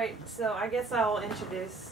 Alright, so I guess I'll introduce.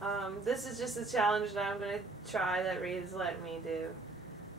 Um, this is just a challenge that I'm gonna try that Reid's let me do.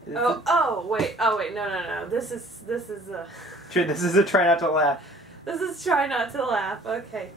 This Oh, is- oh, wait, oh, wait, no, no, no. This is, this is a, Tr- This is a try not to laugh. this is try not to laugh. Okay.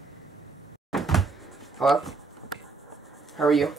Hello? How are you?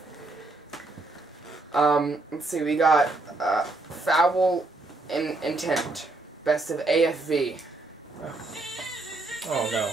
Um, let's see, we got uh, Foul in Intent. Best of AFV. Oh no.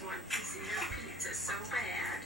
Poor want a of pizza so bad.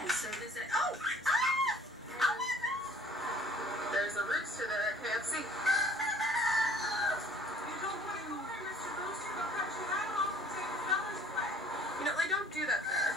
And so does it. Oh! Ah! There's a rooster there I can't see. You know, they don't do that there.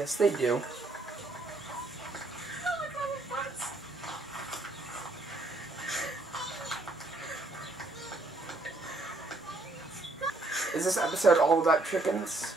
Yes, they do. Oh my god, it hurts. Is this episode all about chickens?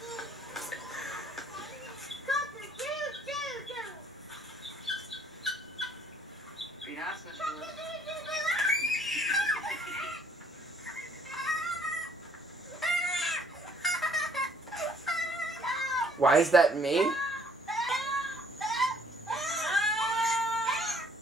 Why is that me?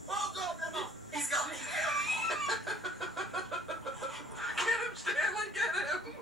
Oh, God, Emma! He's got me! get him, Stanley, get him!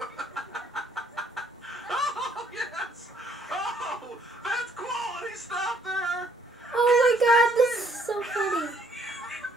oh, yes! Oh, that's quality stuff there! Oh my god, this is so funny.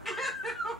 Get him!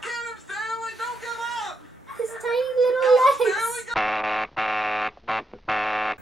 Get him, Stanley! Don't give up! His tiny little There legs. we go!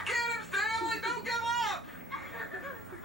Get him, Stanley! Don't give up!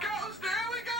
Go, Stanley, go!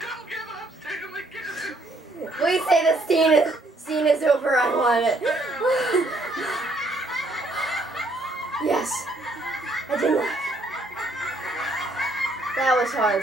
Don't give up, Stanley! Get him! We say the scene is, scene is over. I want it. yes, I did laugh. That was hard.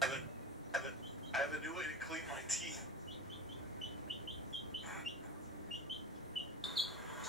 I have, a, I, have a, I have a new way to clean my teeth.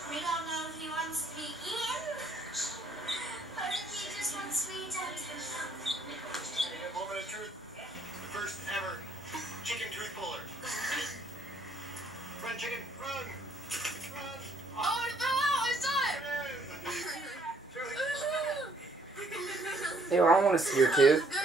We don't know if he wants to be in, or if he just wants to be tempted. A moment of truth. The first ever chicken tooth puller. Run, chicken, run! Run! Oh, it fell out! I saw it! Ew, I don't want to see your tooth.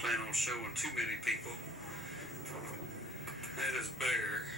Plan on showing too many people. That is bear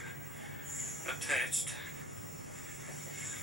attached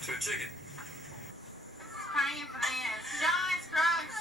to a chicken. Pineapple man. John's gross.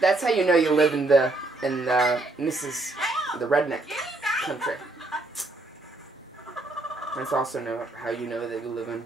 That's how you know you live in the in uh, the Mrs. the redneck country. That's also know how you know that you live in.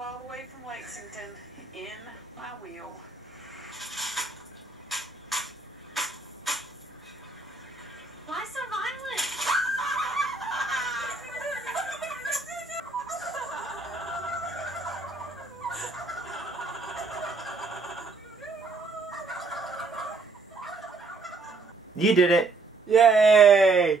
You did it. Yay!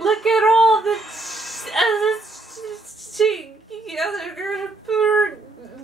Look at all the uh,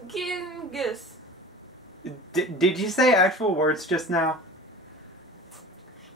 Genghis. D- did you say actual words just now?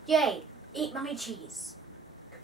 Yay, eat my cheese.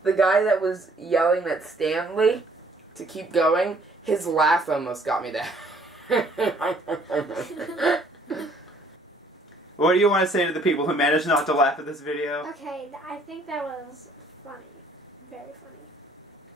The guy that was yelling at Stanley to keep going, his laugh almost got me there. What do you want to say to the people who managed not to laugh at this video? Okay, I think that was funny. Very funny.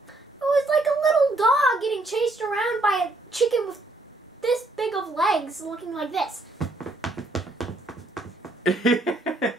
It was like a little dog getting chased around by a chicken with this big of legs looking like this.